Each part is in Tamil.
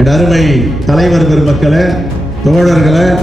என் அருமை தலைவர் பெருமக்களை தோழர்களை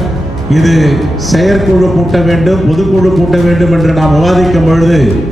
இது செயற்குழு கூட்ட வேண்டும் பொதுக்குழு கூட்ட வேண்டும் என்று நாம் விவாதிக்கும் பொழுது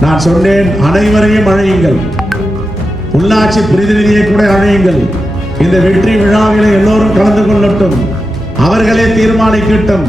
நான் சொன்னேன் அனைவரையும் அழையுங்கள் உள்ளாட்சி பிரதிநிதியை கூட அழையுங்கள் இந்த வெற்றி விழாவில் எல்லோரும் கலந்து கொள்ளட்டும். அவர்களே தீர்மானிக்கட்டும்.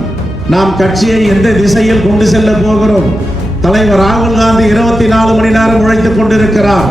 நாம் கட்சியை எந்த திசையில் கொண்டு செல்ல போகிறோம்? தலைவர் ராகுல் காந்தி இருபத்தி நாலு மணி நேரம் உழைத்துக் கொண்டிருக்கிறார்.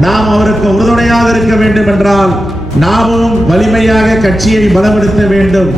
நாம் அவருக்கு உறுதுணையாக இருக்க வேண்டும் என்றால் நாமும் வலிமையாக கட்சியை பலப்படுத்த வேண்டும்.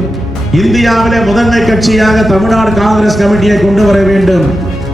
இந்தியாவிலே முதன்மை கட்சியாக தமிழ்நாடு காங்கிரஸ் கமிட்டியை கொண்டு வர வேண்டும்.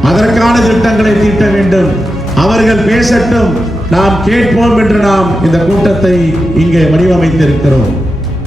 அதற்கான திட்டங்களை தீட்ட வேண்டும். அவர்கள் பேசட்டும். நாம் கேட்போம் என்று நாம் இந்த கூட்டத்தை இங்கே வடிவமைத்திருக்கிறோம்.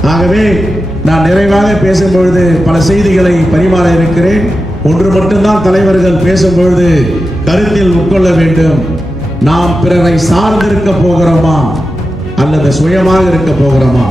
ஆகவே நான் நிறைவாக பேசும்பொழுது பல செய்திகளை பரிமாற இருக்கிறேன். ஒன்று மட்டும்தான் தலைவர்கள் பேசும்பொழுது கருத்தில் உட்கொள்ள வேண்டும். நாம் பிறரை சார்ந்திருக்க போகிறோமா? அல்லது சுயமாக இருக்க போகிறோமா?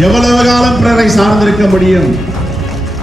எவ்வளவு காலம் பிறரை சார்ந்திருக்க முடியும்?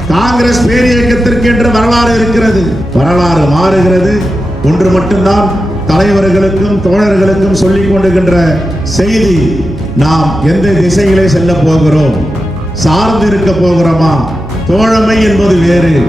காங்கிரஸ் பேரியக்கத்திற்கு என்று வரலாறு இருக்கிறது. வரலாறு மாறுகிறது. ஒன்று மட்டும்தான் தலைவர்களுக்கும் தோழர்களுக்கும் சொல்லிக் கொண்டுகின்ற செய்தி. நாம் எந்த திசையிலே செல்ல போகிறோம்? சார்ந்து இருக்க போகிறோமா? தோழமை என்பது வேறு.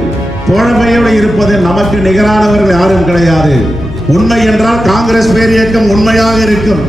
தோழமையோடு இருப்பது நமக்கு நிகரானவர்கள் யாரும் கிடையாது. உண்மை என்றால் காங்கிரஸ் பேரியக்கம் உண்மையாக இருக்கும்.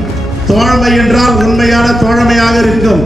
தோழமை என்றால் உண்மையான தோழமையாக இருக்கும்.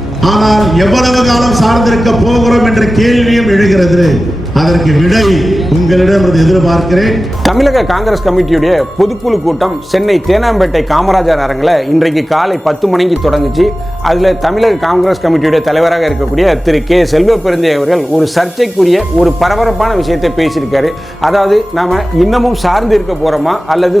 ஆனால் எவ்வளவு காலம் சார்ந்திருக்க போகிறோம் என்ற கேள்வியும் எழுகிறது. அதற்கு விடை உங்களிடம் எதிர்பார்க்கிறேன். தமிழக காங்கிரஸ் கமிட்டியுடைய பொதுக்குழு கூட்டம் சென்னை தேனாம்பேட்டை காமராஜர் அரங்கில் இன்றைக்கு காலை பத்து மணிக்கு தொடங்குச்சு. அதில் தமிழக காங்கிரஸ் கமிட்டியுடைய தலைவராக இருக்கக்கூடிய திரு கே செல்வ பெருந்தை அவர்கள் ஒரு சர்ச்சைக்குரிய ஒரு பரபரப்பான விஷயத்தை பேசியிருக்காரு. அதாவது நாம் இன்னமும் சார்ந்து இருக்க போகிறோமா அல்லது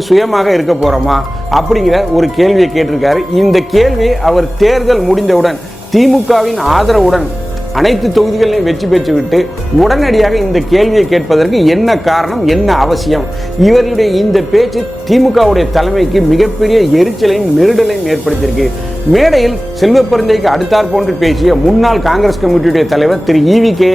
சுயமாக இருக்க போகிறோமா அப்படிங்கிற ஒரு கேள்வியை கேட்டிருக்காரு. இந்த கேள்வி அவர் தேர்தல் முடிந்தவுடன் திமுகவின் ஆதரவுடன் அனைத்து தொகுதிகளிலும் வெற்றி பெற்றுவிட்டு உடனடியாக இந்த கேள்வியை கேட்பதற்கு என்ன காரணம் என்ன அவசியம்? இவருடைய இந்த பேச்சு திமுகவுடைய தலைமைக்கு மிகப்பெரிய எரிச்சலையும் நெருடலையும் ஏற்படுத்தியிருக்கு. மேடையில் செல்வ பெருந்தைக்கு அடுத்தார் போன்று பேசிய முன்னாள் காங்கிரஸ் கமிட்டியுடைய தலைவர் திரு E V K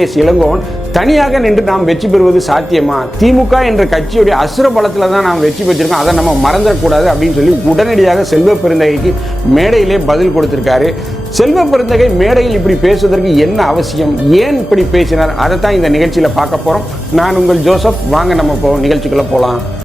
S Elangovan தனியாக நின்று நாம் வெற்றி பெறுவது சாத்தியமா? திமுக என்ற கட்சியுடைய அசுர பலத்தில் தான் நாம் வெற்றி பெற்றிருக்கோம். அதை நம்ம மறந்துடக்கூடாது அப்படின்னு சொல்லி உடனடியாக செல்வ பெருந்தகைக்கு மேடையிலே பதில் கொடுத்திருக்காரு. செல்வ பெருந்தகை மேடையில் இப்படி பேசுவதற்கு என்ன அவசியம்? ஏன் இப்படி பேசினார்? அதை தான் இந்த நிகழ்ச்சியில் பார்க்க போகிறோம் நான் உங்கள் ஜோசப். வாங்க நம்ம போ நிகழ்ச்சிக்குள்ளே போகலாம்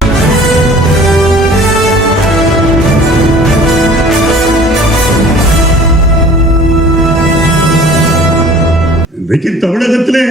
இன்றைக்கு தமிழகத்திலே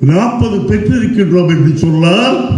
நாற்பது பெற்றிருக்கின்றோம் என்று சொன்னால்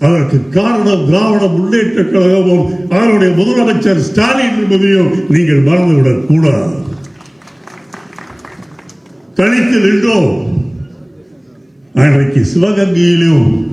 அதற்கு காரணம் திராவிட முன்னேற்ற கழகமும் அதனுடைய முதலமைச்சர் ஸ்டாலின் என்பதையும் நீங்கள் மறந்துவிடக் கூடாது. தனித்து நின்றோம். அன்றைக்கு சிவகங்கையிலும்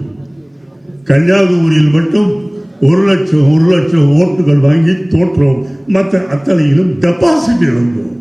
கன்னியாகுமரியில் மட்டும் ஒரு லட்சம் ஒரு லட்சம் ஓட்டுகள் வாங்கி தோற்றோம். மற்ற அத்தனையிலும் டெபாசிட் இழந்தோம்.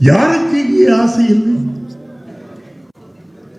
யாருக்கு இங்கே ஆசை இல்லை?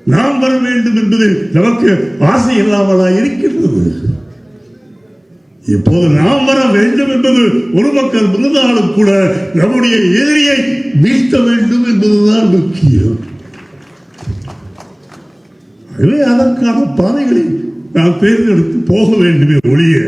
நாம் வர வேண்டும் என்பது நமக்கு ஆசை இல்லாமலா இருக்கின்றது. இப்போது நாம் வர வேண்டும் என்பது ஒரு மக்கள் இருந்தாலும் கூட நம்முடைய எதிரியை வீழ்த்த வேண்டும் என்பதுதான் முக்கியம். அதற்கான பாதைகளை நாம் தேர்ந்தெடுத்து போக வேண்டுமே ஒழிய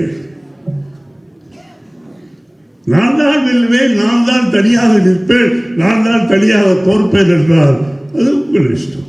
நான் தான் வெல்வேன் நான் தான் தனியாக நிற்பேன் நான் தான் தனியாக தோற்பேன் என்றால் அது உங்கள் இஷ்டம்.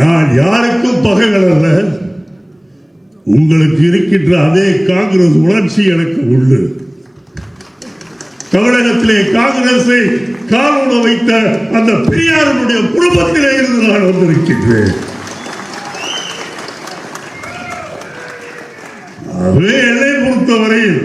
நான் யாருக்கும் பகைகள் அல்ல. உங்களுக்கு இருக்கின்ற அதே காங்கிரஸ் உணர்ச்சி எனக்கு உண்டு. தமிழகத்திலே காங்கிரஸை காலோட வைத்த அந்த பெரியாரனுடைய குடும்பத்திலே இருந்து நான் வந்திருக்கின்றேன். ஆகவே என்னை பொறுத்தவரையில்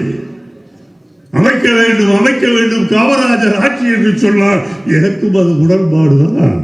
அமைக்க வேண்டும் அமைக்க வேண்டும் காமராஜர் ஆட்சி என்று சொன்னார் எனக்கும் அது உடன்பாடுதான்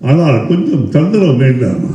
ஆனால் கொஞ்சம் தந்திரம் வேண்டாமா?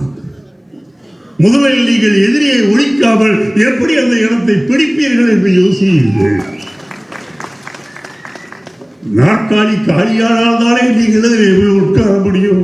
முதலில் நீங்கள் எதிரியை ஒழிக்காமல் எப்படி அந்த இடத்தை பிடிப்பீர்கள் என்று யோசியுங்கள். நாற்காலி காலியானால் தானே நீங்கள் அதிலே உட்கார முடியும்?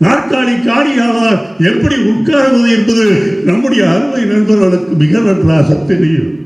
நாற்காலி காலியானால் எப்படி உட்காருவது என்பது நம்முடைய அருமை நண்பர்களுக்கு மிக நன்றாக தெரியும்.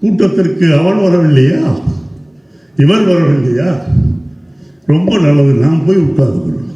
கூட்டத்திற்கு அவன் வரவில்லையா? இவர் வரவில்லையா? ரொம்ப நல்லது நான் போய் உட்கார்ந்து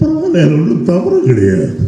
பரவாயில்ல ஒன்றும் தவறு கிடையாது.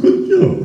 கொஞ்சம்.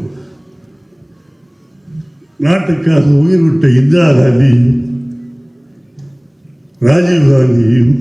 நாட்டுக்காக உயிர் விட்ட இந்திரா காந்தி ராஜீவ்காந்தியும்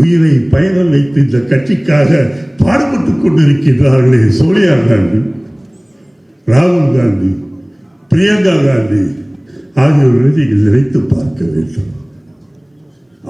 உயிரை பயணம் வைத்து இந்த கட்சிக்காக பாடுபட்டுக் கொண்டிருக்கின்றார்களே சோனியா காந்தி ராகுல் காந்தி பிரியங்கா காந்தி ஆகியோரை நீங்கள் நினைத்து பார்க்க வேண்டும்.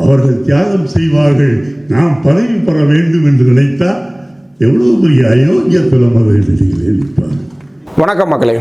அவர்கள் தியாகம் செய்வார்கள். நாம் பதவி பெற வேண்டும் என்று நினைத்தால் எவ்வளவு பெரிய அயோக்கியத்துவம் அவர்கள் நீங்கள் நினைப்பார் வணக்கம் மக்களே.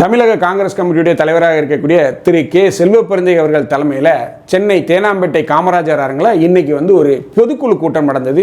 தமிழக காங்கிரஸ் கமிட்டியுடைய தலைவராக இருக்கக்கூடிய திரு கே செல்வப்பெருந்தை அவர்கள் தலைமையில் சென்னை தேனாம்பேட்டை காமராஜர் அரங்கில் இன்றைக்கி வந்து ஒரு பொதுக்குழு கூட்டம் நடந்தது.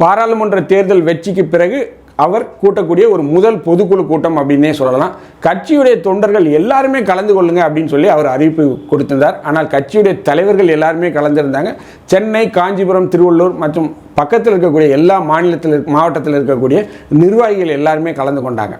பாராளுமன்ற தேர்தல் வெற்றிக்கு பிறகு அவர் கூட்டக்கூடிய ஒரு முதல் பொதுக்குழு கூட்டம் அப்படின்னே சொல்லலாம். கட்சியுடைய தொண்டர்கள் எல்லாருமே கலந்து கொள்ளுங்க அப்படின்னு சொல்லி அவர் அறிவிப்பு கொடுத்திருந்தார். ஆனால் கட்சியுடைய தலைவர்கள் எல்லாருமே கலந்திருந்தாங்க. சென்னை காஞ்சிபுரம் திருவள்ளூர் மற்றும் பக்கத்தில் இருக்கக்கூடிய எல்லா மாநிலத்தில் மாவட்டத்தில் இருக்கக்கூடிய நிர்வாகிகள் எல்லாருமே கலந்து கொண்டாங்க.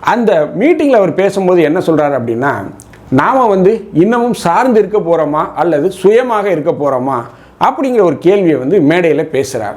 அந்த மீட்டிங்கில் அவர் பேசும்போது என்ன சொல்கிறாரு அப்படின்னா நாம் வந்து இன்னமும் சார்ந்து இருக்க போகிறோமா அல்லது சுயமாக இருக்க போகிறோமா அப்படிங்கிற ஒரு கேள்வியை வந்து மேடையில் பேசுகிறார்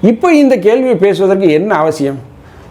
இப்போ இந்த கேள்வியை பேசுவதற்கு என்ன அவசியம்?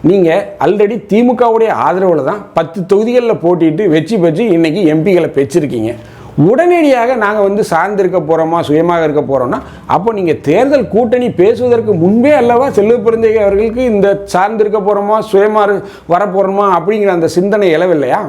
நீங்கள் ஆல்ரெடி திமுகவுடைய ஆதரவில் தான் பத்து தொகுதிகளில் போட்டிட்டு வெற்றி பெற்று இன்றைக்கி எம்பிகளை பெற்றிருக்கீங்க. உடனடியாக நாங்கள் வந்து சார்ந்து இருக்க போகிறோமா சுயமாக இருக்க போகிறோம்னா அப்போ நீங்கள் தேர்தல் கூட்டணி பேசுவதற்கு முன்பே அல்லவா செல்வப்பெருந்தை அவர்களுக்கு இந்த சார்ந்து இருக்க போகிறோமா சுயமாக வர போகிறோமா அப்படிங்கிற அந்த சிந்தனை எழவில்லையா?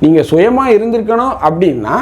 நீங்கள் சுயமாக இருந்திருக்கணும் அப்படின்னா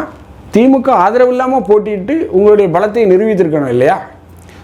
திமுக ஆதரவு இல்லாமல் போட்டிட்டு உங்களுடைய பலத்தை நிரூபித்திருக்கணும் இல்லையா?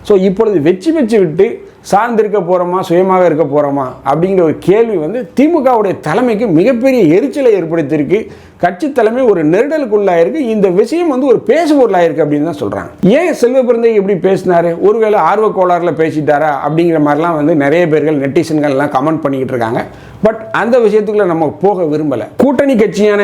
ஸோ இப்பொழுது வெச்சு வச்சு விட்டு சார்ந்திருக்க போகிறோமா சுயமாக இருக்க போகிறோமா அப்படிங்கிற ஒரு கேள்வி வந்து திமுகவுடைய தலைமைக்கு மிகப்பெரிய எரிச்சலை ஏற்படுத்தியிருக்கு. கட்சி தலைமை ஒரு நெருடலுக்குள்ளாயிருக்கு. இந்த விஷயம் வந்து ஒரு பேசுபொருளாயிருக்கு அப்படின்னு தான் சொல்கிறாங்க ஏன் செல்வ பிறந்தை இப்படி பேசினாரு? ஒருவேளை ஆர்வ கோளாறுல பேசிட்டாரா அப்படிங்கிற மாதிரிலாம் வந்து நிறைய பேர்கள் நெட்டிசன்கள்லாம் கமெண்ட் பண்ணிக்கிட்டு இருக்காங்க. பட் அந்த விஷயத்துக்குள்ள நம்ம போக விரும்பலை. கூட்டணி கட்சியான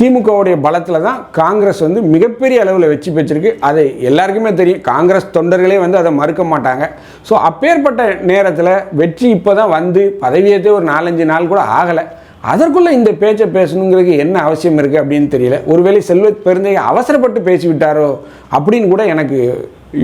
திமுகவுடைய பலத்தில் தான் காங்கிரஸ் வந்து மிகப்பெரிய அளவில் வெற்றி பெற்றிருக்கு. அது எல்லாருக்குமே தெரியும். காங்கிரஸ் தொண்டர்களே வந்து அதை மறுக்க மாட்டாங்க. ஸோ அப்பேற்பட்ட நேரத்தில் வெற்றி இப்போ தான் வந்து பதவியேற்றே ஒரு நாலஞ்சு நாள் கூட ஆகலை. அதற்குள்ளே இந்த பேச்சை பேசணுங்கிறதுக்கு என்ன அவசியம் இருக்குது அப்படின்னு தெரியல. ஒருவேளை செல்வ பெருந்தை அவசரப்பட்டு பேசிவிட்டாரோ அப்படின்னு கூட எனக்கு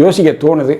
யோசிக்க தோணுது.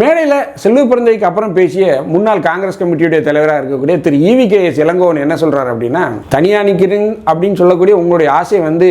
மேடையில் செல்வ பிறந்தைக்கு அப்புறம் பேசிய முன்னாள் காங்கிரஸ் கமிட்டியுடைய தலைவராக இருக்கக்கூடிய திரு E V K S Elangovan என்ன சொல்கிறார் அப்படின்னா தனியாக நிற்கிறேன் அப்படின்னு சொல்லக்கூடிய உங்களுடைய ஆசை வந்து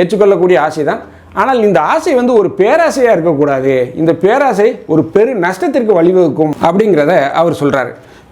ஏற்றுக்கொள்ளக்கூடிய ஆசை தான் ஆனால் இந்த ஆசை வந்து ஒரு பேராசையாக இருக்கக்கூடாது. இந்த பேராசை ஒரு பெரு நஷ்டத்திற்கு வழிவகுக்கும் அப்படிங்கிறத அவர் சொல்கிறார்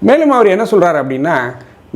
மேலும் அவர் என்ன சொல்கிறார் அப்படின்னா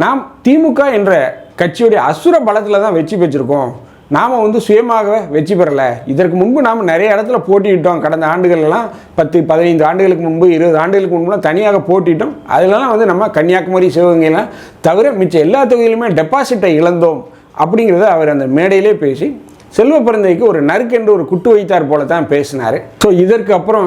நாம் திமுக என்ற கட்சியுடைய அசுர பலத்தில் தான் வெற்றி பெற்றிருக்கோம். நாம் வந்து சுயமாக வெற்றி பெறலை. இதற்கு முன்பு நாம் நிறைய இடத்துல போட்டியிட்டோம். கடந்த ஆண்டுகள்லாம் பத்து பதினைந்து ஆண்டுகளுக்கு முன்பு இருபது ஆண்டுகளுக்கு முன்புலாம் தனியாக போட்டிட்டோம் அதிலலாம் வந்து நம்ம கன்னியாகுமரி சிவகங்கையெல்லாம் தவிர மிச்ச எல்லா தொகுதியிலுமே டெபாசிட்டை இழந்தோம் அப்படிங்கிறத அவர் அந்த மேடையிலே பேசி செல்வ பிறந்தகைக்கு ஒரு நறுக்கென்று ஒரு குட்டு வைத்தார் போல தான் பேசினார். ஸோ இதற்கு அப்புறம்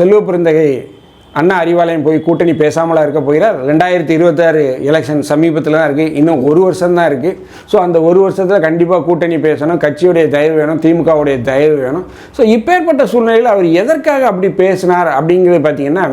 செல்வ பிறந்தகை அண்ணா அறிவாலயம் போய் கூட்டணி பேசாமலாம் இருக்க போகிறார். ரெண்டாயிரத்தி இருபத்தாறு எலெக்ஷன் சமீபத்தில் தான் இருக்குது இன்னும் ஒரு வருஷம் தான் இருக்குது ஸோ அந்த ஒரு வருஷத்தில் கண்டிப்பாக கூட்டணி பேசணும். கட்சியுடைய தயவு வேணும். திமுகவுடைய தயவு வேணும். ஸோ இப்பேற்பட்ட சூழ்நிலையில் அவர் எதற்காக அப்படி பேசினார் அப்படிங்கிறது பார்த்தீங்கன்னா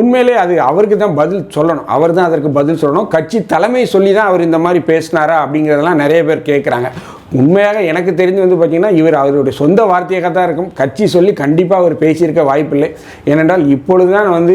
உண்மையிலே அது அவருக்கு தான் பதில் சொல்லணும். அவர் தான் அதற்கு பதில் சொல்லணும். கட்சி தலைமை சொல்லி தான் அவர் இந்த மாதிரி பேசினாரா அப்படிங்கிறதெல்லாம் நிறைய பேர் கேட்குறாங்க உண்மையாக எனக்கு தெரிஞ்சு வந்து பார்த்தீங்கன்னா இவர் அவருடைய சொந்த வார்த்தையாக தான் இருக்கும். கட்சி சொல்லி கண்டிப்பாக அவர் பேசியிருக்க வாய்ப்பில்லை. ஏனென்றால் இப்பொழுது தான் வந்து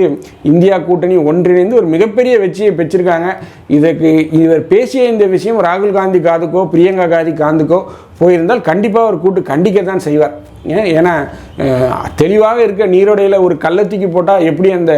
இந்தியா கூட்டணி ஒன்றிணைந்து ஒரு மிகப்பெரிய வெற்றியை பெற்றிருக்காங்க. இதற்கு இவர் பேசிய இந்த விஷயம் ராகுல் காந்தி காதுக்கோ பிரியங்கா காந்தி காந்துக்கோ போயிருந்தால் கண்டிப்பாக அவர் கூட்டு கண்டிக்க தான் செய்வார். ஏன் ஏன்னா தெளிவாக இருக்க நீரோடையில் ஒரு கள்ளத்தூக்கி போட்டால் எப்படி அந்த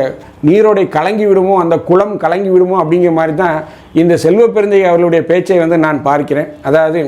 நீரோடை கலங்கி விடுமோ அந்த குளம் கலங்கி விடுமோ அப்படிங்கிற மாதிரி தான் இந்த செல்வ பெருந்தை அவர்களுடைய பேச்சை வந்து நான் பார்க்கிறேன். அதாவது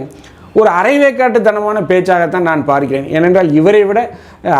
ஒரு அரைவேக்காட்டுத்தனமான பேச்சாகத்தான் நான் பார்க்கிறேன். ஏனென்றால் இவரை விட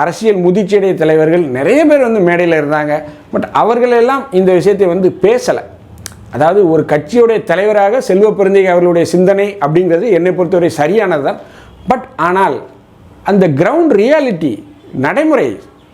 அரசியல் முதிர்ச்சியடைய தலைவர்கள் நிறைய பேர் வந்து மேடையில் இருந்தாங்க. பட் அவர்களெல்லாம் இந்த விஷயத்தை வந்து பேசலை. அதாவது ஒரு கட்சியுடைய தலைவராக செல்வ பெருந்தை அவர்களுடைய சிந்தனை அப்படிங்கிறது என்னை பொறுத்தவரை சரியானது தான் பட் ஆனால் அந்த கிரவுண்ட் ரியாலிட்டி நடைமுறை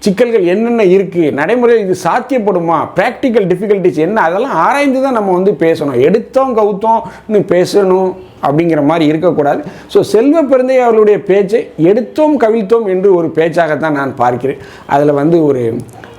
சிக்கல்கள் என்னென்ன இருக்குது நடைமுறையில் இது சாத்தியப்படுமா ப்ராக்டிக்கல் டிஃபிகல்ட்டிஸ் என்ன அதெல்லாம் ஆராய்ந்து தான் நம்ம வந்து பேசணும். எடுத்தோம் கவுத்தோம்னு பேசணும் அப்படிங்கிற மாதிரி இருக்கக்கூடாது. ஸோ செல்வ பிறந்தை அவர்களுடைய பேச்சை எடுத்தோம் கவிழ்த்தோம் என்று ஒரு பேச்சாகத்தான் நான் பார்க்கிறேன். அதில் வந்து ஒரு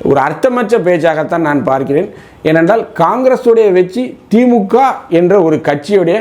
ஒரு அர்த்தமற்ற பேச்சாகத்தான் நான் பார்க்கிறேன். ஏனென்றால் காங்கிரஸுடைய வெற்றி திமுக என்ற ஒரு கட்சியுடைய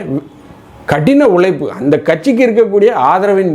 கடின உழைப்பு அந்த கட்சிக்கு இருக்கக்கூடிய ஆதரவின்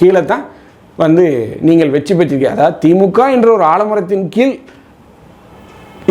கீழே தான் வந்து நீங்கள் வெற்றி பெற்றிருக்கீங்க. அதாவது திமுக என்ற ஒரு ஆலமரத்தின் கீழ்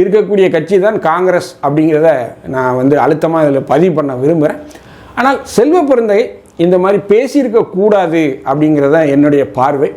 இருக்கக்கூடிய கட்சி தான் காங்கிரஸ் அப்படிங்கிறத நான் வந்து அழுத்தமாக இதில் பதிவு பண்ண விரும்புகிறேன் ஆனால் செல்வ பிறந்தகை இந்த மாதிரி பேசியிருக்கக்கூடாது அப்படிங்கிறத என்னுடைய பார்வை.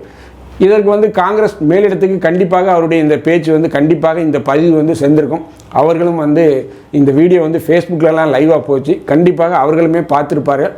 இதற்கு வந்து காங்கிரஸ் மேலிடத்துக்கு கண்டிப்பாக அவருடைய இந்த பேச்சு வந்து கண்டிப்பாக இந்த பதிவு வந்து செஞ்சுருக்கும் அவர்களும் வந்து இந்த வீடியோ வந்து ஃபேஸ்புக்கிலலாம் லைவாக போச்சு. கண்டிப்பாக அவர்களுமே பார்த்துருப்பார்கள்.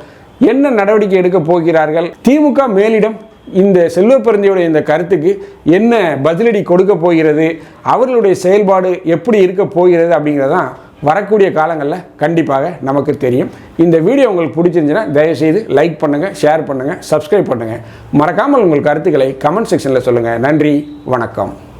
என்ன நடவடிக்கை எடுக்க போகிறார்கள்? திமுக மேலிடம் இந்த செல்வப்பெருந்தையுடைய இந்த கருத்துக்கு என்ன பதிலடி கொடுக்க போகிறது அவர்களுடைய செயல்பாடு எப்படி இருக்க போகிறது அப்படிங்கிறதான் வரக்கூடிய காலங்களில் கண்டிப்பாக நமக்கு தெரியும். இந்த வீடியோ உங்களுக்கு பிடிச்சிருந்துச்சுன்னா தயவுசெய்து லைக் பண்ணுங்கள் ஷேர் பண்ணுங்கள் சப்ஸ்கிரைப் பண்ணுங்கள் மறக்காமல் உங்கள் கருத்துக்களை கமெண்ட் செக்ஷனில் சொல்லுங்கள் நன்றி வணக்கம்.